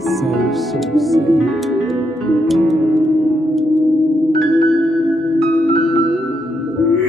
so saucy.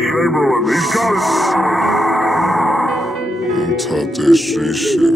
Chamberlain, he's got it. I'm talk that street shit,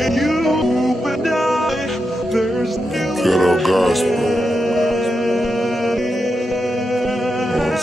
And you and I, there's no Ghetto gospel.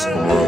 Want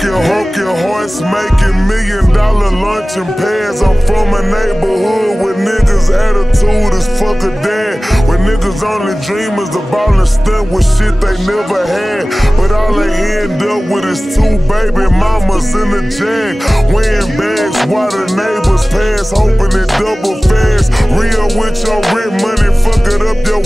Broken, honking hearts making million dollar luncheon pads. I'm from a neighborhood where niggas' attitude is fuck a dad. Where niggas only dream is the ball stunt with shit they never had. But all they end up with is two baby mamas in the jag. Wearing bags while the neighbors pass, hoping it double fast. Real with your rent money, fuck it up your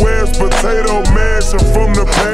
ass. Potato mashing from the past.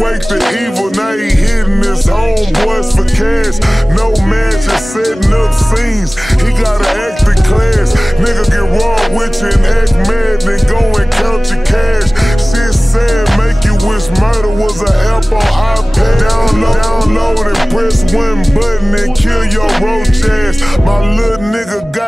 Awake the evil, now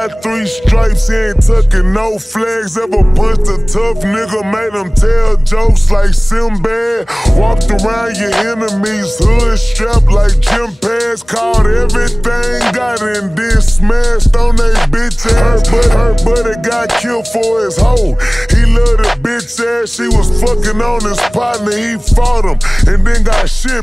got three stripes, he ain't tucking no flags. Ever punched a tough nigga, made him tell jokes like Sinbad. Walked around your enemies, hood strapped like gym pads. Called everything, got in then smashed on they bitch ass. Her, but, her buddy got killed for his hoe. He loved the bitch ass, she was fucking on his partner. He fought him and then got shit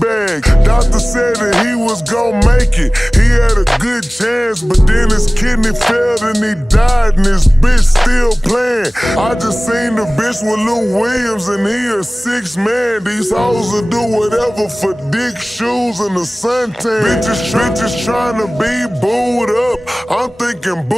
bagged. Doctor said that he was gonna make it. He had a good chance, but then his kidney failed and he died, and his bitch still playing. I just seen the bitch with Lou Williams, and he a six man. These hoes will do whatever for dick shoes and a suntan. Bitches, bitches trying to be booed up. I'm thinking boot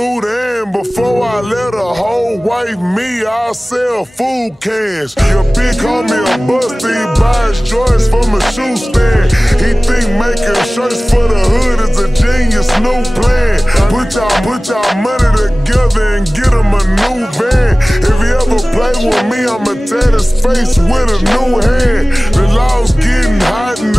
me, I'll sell food cans. Your big homie a bust, he buys joints from a shoe stand. He think making shirts for the hood is a genius new plan. Put y'all, put y'all money together and get him a new van. If he ever play with me, I'ma tat his face with a new hand.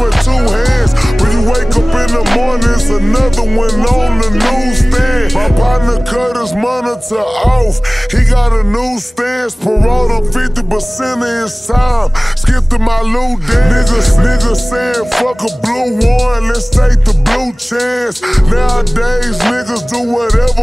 Showing two hands. When you wake up in the morning, it's another one on the newsstand. My partner cut his monitor off. He got a new stance, parole him 50% of his time. Skip to my loot dance. Niggas, niggas saying fuck a blue one, let's take the blue chance. Nowadays,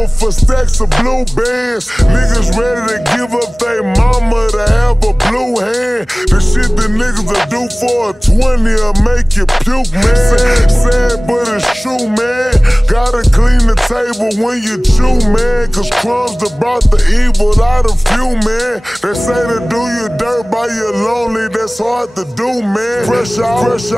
for stacks of blue bands. Niggas ready to give up their mama to have a blue hand. The shit the niggas will do for a 20 will make you puke, man. Sad, but it's true, man. Gotta clean the table when you chew, man. Cause crumbs that brought the evil out of few, man. They say to do you dirt by your lonely, that's hard to do, man. Pressure, pressure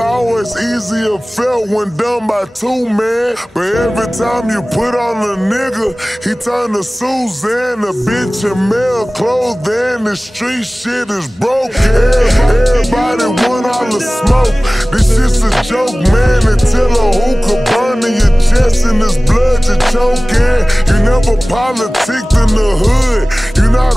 always easier felt when done by two, man. But every time you put on a nigga, he turn to Suzanne, a bitch in male clothing. The street shit is broken. Everybody want all the smoke. This shit's a joke, man. Until a hookah burn in your chest and this blood you choking. You never politicked in the hood. You're not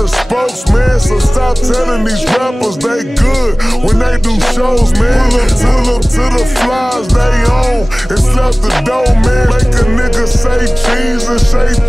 a spokesman, so stop telling these rappers they good when they do shows, man. Pull up, to the flies they own and slap the dough, man. Make a nigga say cheese and shake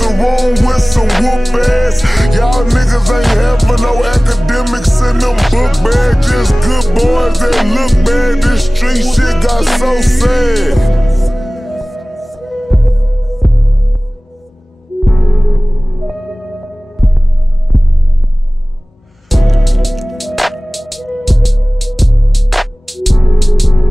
look bad. This street shit got so sad.